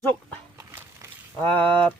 Sok. At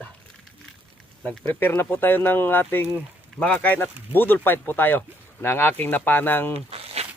nag-prepare na po tayo ng ating makakain at budol fight po tayo ng aking napanang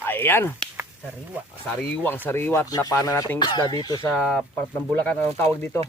ayan, Sariwa. sariwang sariwat napanan nating isda dito sa part ng Bulacan. Anong tawag dito?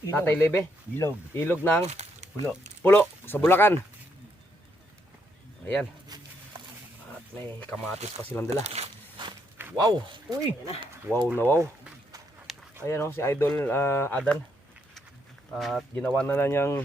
Tatay Lebe? Ilog. Ilog ng Pulo. Pulo sa Bulacan. Ayan. At may kamatis pa silang dala. Wow! Uy. Wow na wow. Ayan o, si Idol ah, Adan. At ginawa na na niyang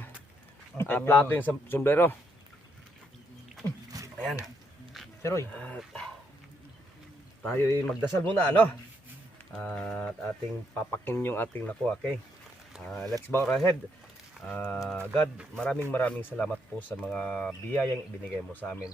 ah, plato yung som- sombrero. Ayan. Seroy. At tayo ay magdasal muna, ano? At ating papakin yung ating nakuha, okay? Ah, let's bow our head. Ah, God, maraming maraming salamat po sa mga biyayang ibinigay mo sa amin.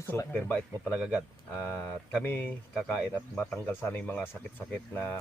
Sukat super bait mo talaga, God. At kami kakain at matanggal sana yung mga sakit-sakit na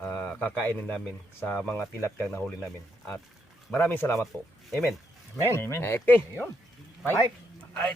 ah, kakainin namin sa mga tilat kang nahuli namin. At maraming salamat po. Amen. Amen. Amen. Okay. Ayun. Fight. Ay,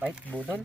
Fight. Budol.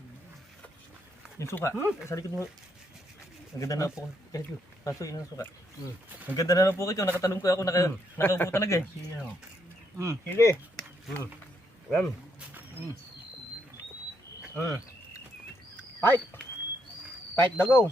Yung suka, sa likod mo. Ang ganda na po. Thank you. Kaso yun ang suka. Ang ganda na po ito. Nakatalong ko ako. Naka, nakaupo talaga eh. Mm. Hili. Ayan. Mm. Fight. Fight the go.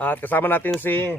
At kasama natin si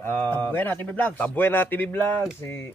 ah, Buena TV Vlogs. Tabuena TV Vlog, si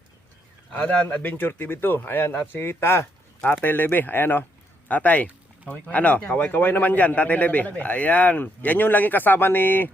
Adan Adventure TV 2. Ayan, at si Ta, Tatay Lebe. Ayan o. Tatay, ano, kaway-kaway naman dyan, Tatay Lebe. Ayan, yan yung laging kasama ni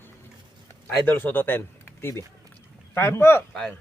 Idol Soto 10 TV. Time po. Ayan.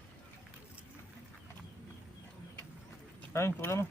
Ay, kulang mo.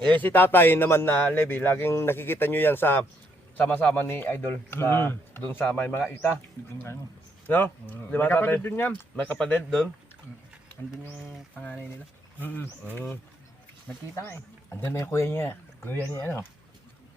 Eh, si Tatay naman na Lebe, laging nakikita nyo yan sa sama-sama ni Idol sa dun sa may mga ita. No? Di ba, May kapatid Tatay? din yan. May kapatid dun? Andun yung panganay nila. Mm. Nagkita nga eh. Andun na yung kuya niya. Kuya niya ano?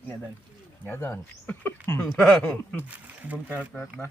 Nga dan. Niya doon. Ibang tarot ba?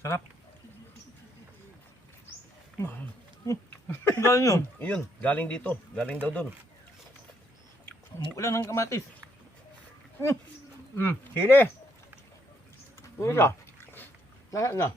Sarap. Ang galing yun. Yun, galing dito. Galing daw dun. Umuulan ng kamatis. Mm. Hili. Ano siya? Lahat na.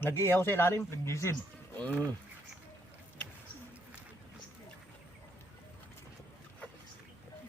Nag-iihaw sa ilalim. Nagdisid. Mm.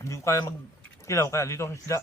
Hindi ko kaya magkilaw. Kaya dito sa isda.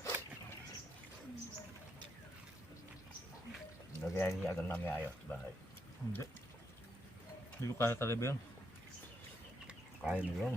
Nagyari niya agad namin ayos sa bahay. Hindi. Hindi ko kaya talaga yun. Kaya mo yun.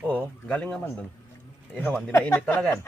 Oo, galing naman dun. Ihawan, di mainit talaga.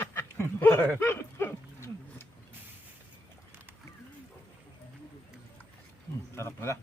Hmm, sarap pala.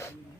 Walang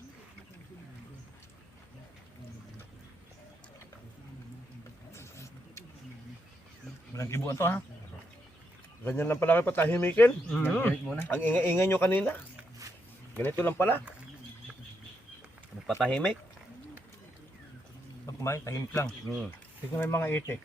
kibuan to ha. Ganyan lang pala kayo patahimikin. Muna. Ang ingay-ingay nyo kanina. Ganito lang pala. Patahimik. Pag kumain, tahimik lang. Hmm. Tignan yung mga itik.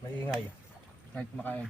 Maingay. Kahit makain.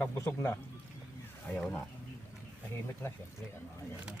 Pag busog na, Ayaw na. tahimik na siyempre. Ano, ayaw na.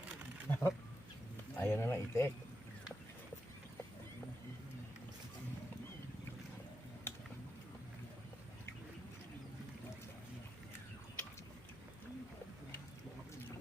Ayaw na lang itik.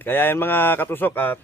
Kaya yan mga katusok at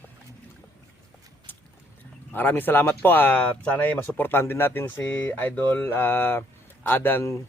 maraming salamat po at sana ay masuportahan din natin si Idol ah, Adan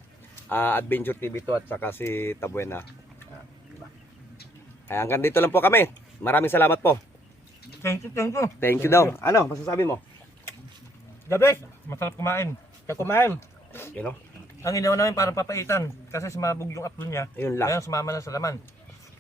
ah, Adventure TV to at saka si Tabuena. Ay, hanggang dito lang po kami. Maraming salamat po. Thank you, thank you. Thank you daw. Ano, masasabi mo? The best! Masarap kumain. Kaya kumain. You know? Ang ginawa namin parang papaitan kasi sumabog yung apple niya. Ayun lang. Kaya sumama lang sa laman.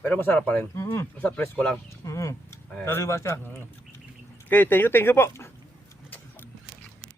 Pero masarap pa rin. Mm-hmm. Basta presko lang. Mm-hmm. Ayan. Sariwa siya. Okay, thank you, thank you po.